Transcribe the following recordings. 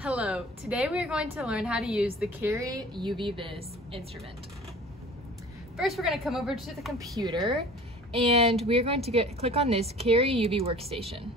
Hello, today we are going to learn how to use the Cary UV-Vis instrument. First, we're going to come over to the computer and we are going to get, click on this Cary UV workstation.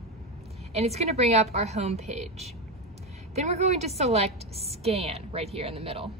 And it's going to bring up our home page. Then we're going to select scan right here in the middle.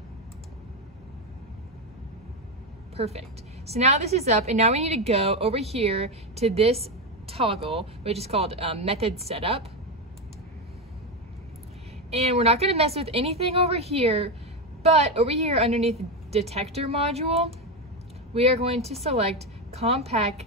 Perfect. So now this is up and now we need to go over here to this toggle, which is called um, method setup. And we're not gonna mess with anything over here, but over here underneath the detector module, we are going to select compact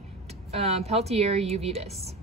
um, Peltier UV vis.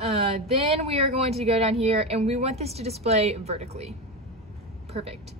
Uh, then we are going to go down here and we want this to display vertically. Perfect.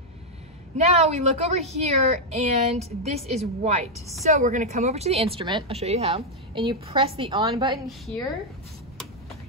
Now we look over here and this is white. So we're gonna come over to the instrument, I'll show you how, and you press the on button here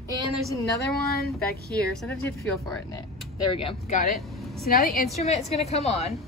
and there's another one back here. Sometimes you have to feel for it. There we go, got it. So now the instrument is gonna come on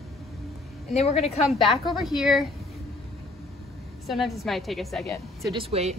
and then we're gonna come back over here. Sometimes this might take a second, so just wait.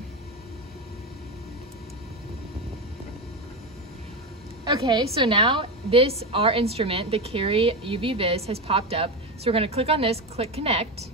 Okay, so now this, our instrument, the Cary UV Vis has popped up. So we're gonna click on this, click connect.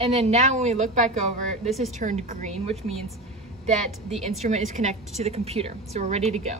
And then now when we look back over, this has turned green, which means that the instrument is connected to the computer. So we're ready to go.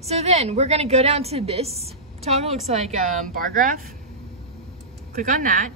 So then we're gonna go down to this toggle, looks like a um, bar graph. Click on that.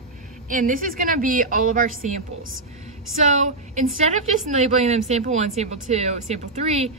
And this is gonna be all of our samples. So instead of just labeling them sample one, sample two, sample three,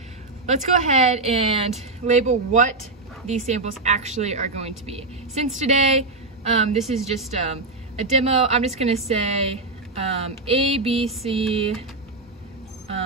let's go ahead and label what these samples actually are going to be. Since today, um, this is just um, a demo, I'm just gonna say um, ABC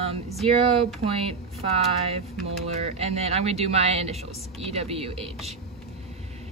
um, 0.5 molar, and then I'm gonna do my initials, EWH.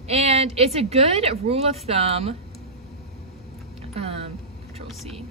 And it's a good rule of thumb, um, control C,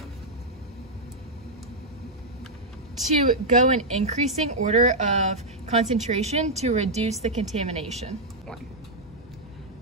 to go in increasing order of concentration to reduce the contamination.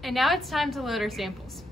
And now it's time to load our samples.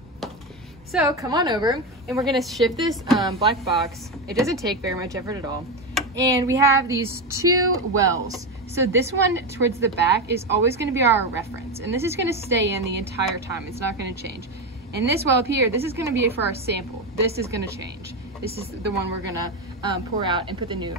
So come on over and we're gonna shift this um, black box. It doesn't take very much effort at all. And we have these two wells. So this one towards the back is always gonna be our reference. And this is gonna stay in the entire time. It's not gonna change. And this well up here, this is gonna be for our sample. This is gonna change. This is the one we're gonna um, pour out and put the new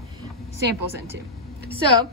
samples into. So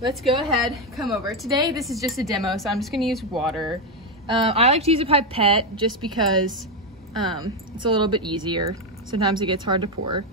let's go ahead, come over. Today, this is just a demo, so I'm just gonna use water. Uh, I like to use a pipette just because um, it's a little bit easier. Sometimes it gets hard to pour.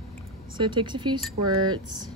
So it takes a few squirts.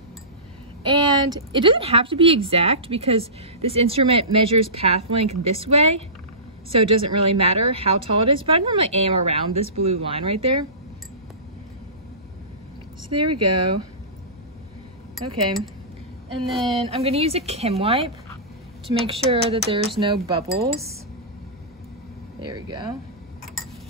And it doesn't have to be exact because this instrument measures path length this way. So it doesn't really matter how tall it is, but I normally aim around this blue line right there. So there we go. Okay. And then I'm gonna use a Kim wipe to make sure that there's no bubbles. There we go.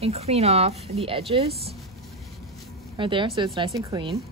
And clean off the edges right there so it's nice and clean.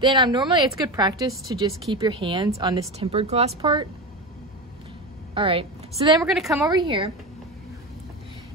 Then I'm normally, it's good practice to just keep your hands on this tempered glass part. All right, so then we're gonna come over here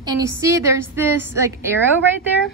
and you see there's this like arrow right there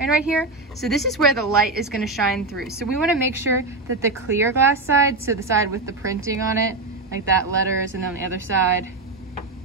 and right here. So this is where the light is gonna shine through. So we wanna make sure that the clear glass side, so the side with the printing on it, like that letters, and then on the other side,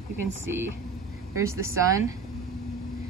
you can see there's the sun.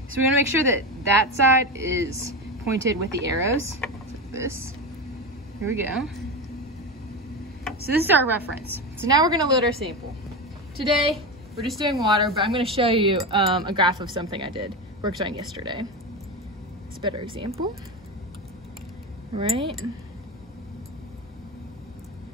So we wanna make sure that that side is pointed with the arrows, like this. Here we go. So this is our reference. So now we're gonna load our sample. Today, we're just doing water, but I'm gonna show you um, a graph of something I did, worked on yesterday. It's a better example, right?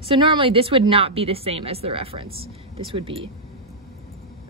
So normally this would not be the same as the reference. This would be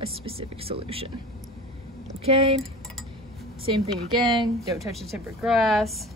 a specific solution. Okay, same thing again, don't touch the tempered glass,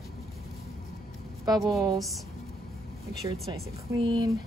bubbles, make sure it's nice and clean.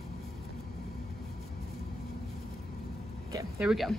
Okay, there we go.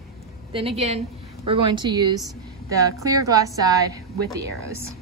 Then again, we're going to use the clear glass side with the arrows.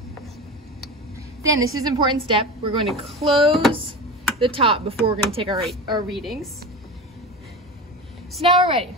Then this is an important step. We're going to close the top before we're going to take our, our readings. So now we're ready.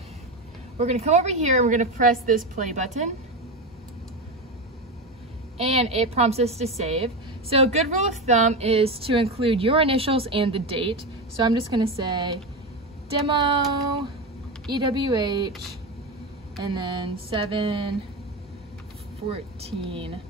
We're going to come over here and we're going to press this play button. And it prompts us to save. So a good rule of thumb is to include your initials and the date. So I'm just to say demo EWH, and then 7, 14,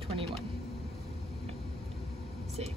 21. Save.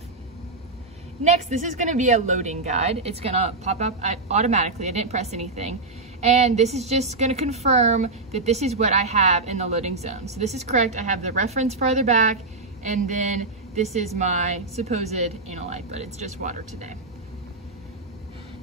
Next, this is gonna be a loading guide. It's gonna pop up automatically. I didn't press anything. And this is just gonna confirm that this is what I have in the loading zone. So this is correct. I have the reference farther back, and then this is my supposed analyte, but it's just water today.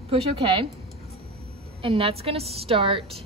Push OK, and that's gonna start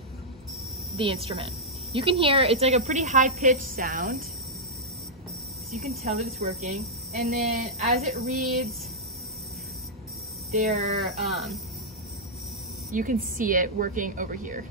the instrument. You can hear, it's like a pretty high pitched sound, so you can tell that it's working. And then as it reads, there, um, you can see it working over here.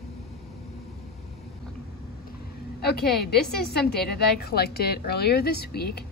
Okay, this is some data that I collected earlier this week.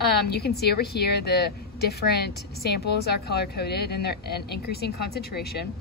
Um, you can see over here the different samples are color coded and they're an increasing concentration.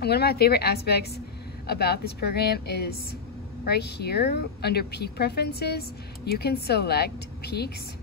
And one of my favorite aspects about this program is right here under peak preferences, you can select peaks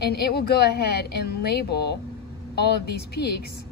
and it will go ahead and label all of these peaks.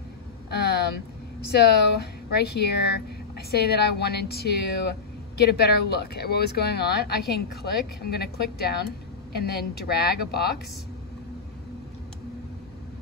Um, so right here, I say that I wanted to get a better look at what was going on. I can click, I'm gonna click down and then drag a box.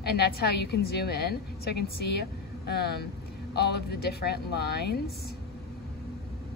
And that's how you can zoom in. So I can see um, all of the different lines.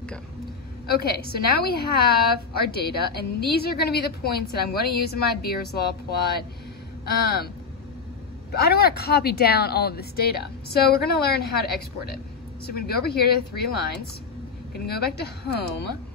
Go. Okay, so now we have our data, and these are gonna be the points that I'm gonna use in my Beer's Law plot. Um, I don't wanna copy down all of this data. So we're gonna learn how to export it. So I'm gonna go over here to three lines, I'm gonna go back to home,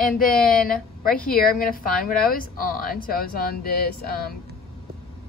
and then right here, I'm gonna find what I was on. So I was on this, um,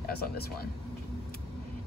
I was on this one.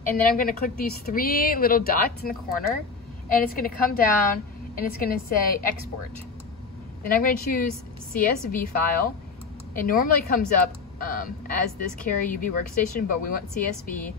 And then I'm gonna click these three little dots in the corner and it's gonna come down and it's gonna say export. Then I'm gonna choose CSV file. It normally comes up um, as this Cary UV workstation, but we want CSV.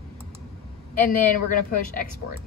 And then we're gonna push export.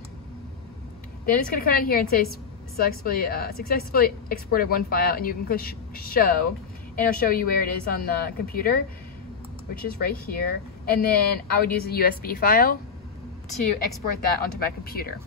Then it's gonna come down here and say successfully, uh, successfully exported one file and you can click show and it'll show you where it is on the computer, which is right here. And then I would use a USB file to export that onto my computer.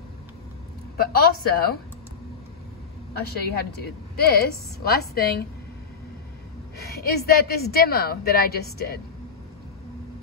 But also, I'll show you how to do this. Last thing is that this demo that I just did,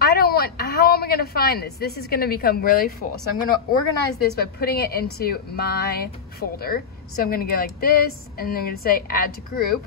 I don't want, how am I gonna find this? This is gonna become really full. So I'm gonna organize this by putting it into my folder. So I'm gonna go like this, and then I'm gonna say add to group,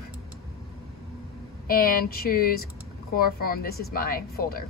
and choose core form, This is my folder.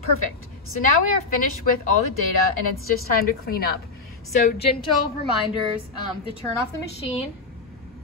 Perfect. So now we are finished with all the data and it's just time to clean up. So gentle reminders um, to turn off the machine,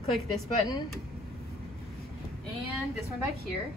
click this button, and this one back here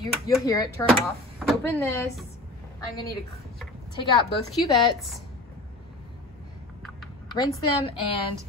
you, you'll hear it turn off. Open this. I'm gonna need to take out both cuvettes, rinse them, and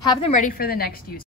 have them ready for the next use.